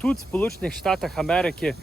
Тут, в Сполучених Штатах Америки,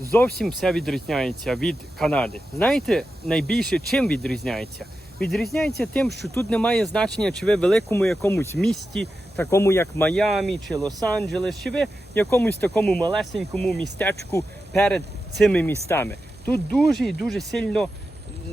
зовсім все відрізняється від Канади. Знаєте, найбільше чим відрізняється? Відрізняється тим, що тут немає значення, чи ви в великому якомусь місті, такому як Майамі чи Лос-Анджелес, чи ви в якомусь такому малесенькому містечку перед цими містами. Тут дуже і дуже сильно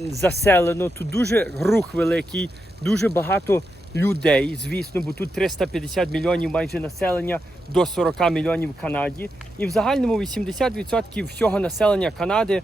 заселено, тут дуже рух великий, дуже багато людей, звісно, бо тут 350 мільйонів майже населення до 40 мільйонів в Канаді. І в загальному 80% всього населення Канади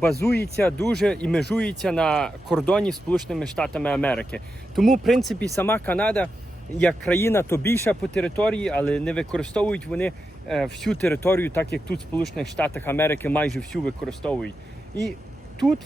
базується дуже і межується на кордоні з Сполученими Штатами Америки. Тому, в принципі, сама Канада як країна то більша по території, але не використовують вони е, всю територію, так як тут в Сполучених Штатах Америки майже всю використовують. І тут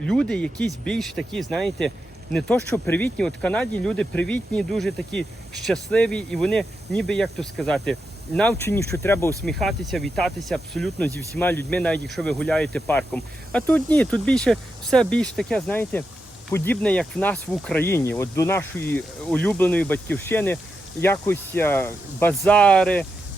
люди якісь більш такі, знаєте, не то, що привітні. От в Канаді люди привітні, дуже такі щасливі, і вони, ніби як то сказати, навчені, що треба усміхатися, вітатися абсолютно зі всіма людьми, навіть якщо ви гуляєте парком. А тут ні, тут більше все більш таке, знаєте, подібне, як в нас в Україні, от до нашої улюбленої батьківщини, якось е, базари,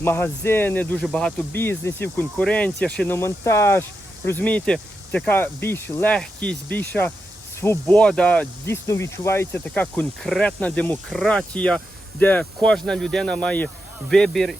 магазини, дуже багато бізнесів, конкуренція, шиномонтаж. Розумієте, така більш легкість, більша свобода. Дійсно відчувається така конкретна демократія, де кожна людина має вибір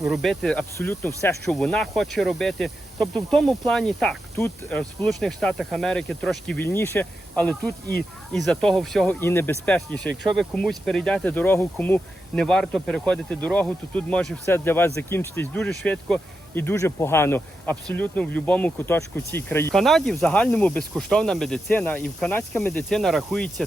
робити абсолютно все, що вона хоче робити. Тобто, в тому плані так, тут е, в Сполучених Штатах Америки трошки вільніше, але тут і, і за того всього і небезпечніше. Якщо ви комусь перейдете дорогу, кому не варто переходити дорогу, то тут може все для вас закінчитись дуже швидко і дуже погано, абсолютно в будь-якому куточку цієї країни. В Канаді в загальному безкоштовна медицина, і канадська медицина рахується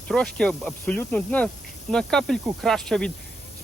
трошки абсолютно на, на капельку краща від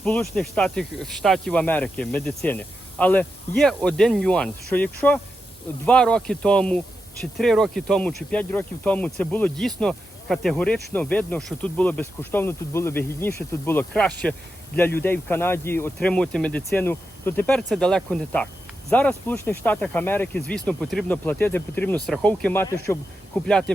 Сполучених Штатів, Штатів Америки медицини. Але є один нюанс, що якщо два роки тому, чи три роки тому, чи п'ять років тому це було дійсно категорично видно, що тут було безкоштовно, тут було вигідніше, тут було краще для людей в Канаді отримувати медицину, то тепер це далеко не так. Зараз в Сполучених Штатах Америки, звісно, потрібно платити, потрібно страховки мати, щоб купляти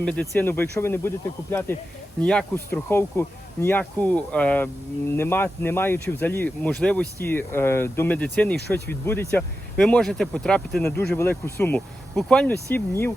медицину. Бо якщо ви не будете купляти ніяку страховку, ніяку е, нема, не маючи взагалі можливості е, до медицини і щось відбудеться, ви можете потрапити на дуже велику суму. Буквально 7 днів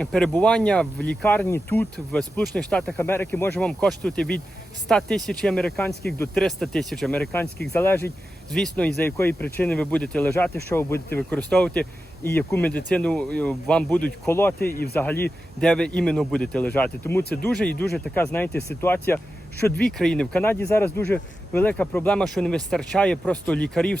перебування в лікарні тут, в Сполучених Штатах Америки, може вам коштувати від 100 тисяч американських до 300 тисяч американських. Залежить, звісно, і за якої причини ви будете лежати, що ви будете використовувати, і яку медицину е, вам будуть колоти, і взагалі де ви іменно будете лежати. Тому це дуже і дуже така, знаєте, ситуація. Що дві країни в Канаді зараз дуже велика проблема, що не вистачає просто лікарів,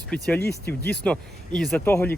спеціалістів. Дійсно, і за того лікарів.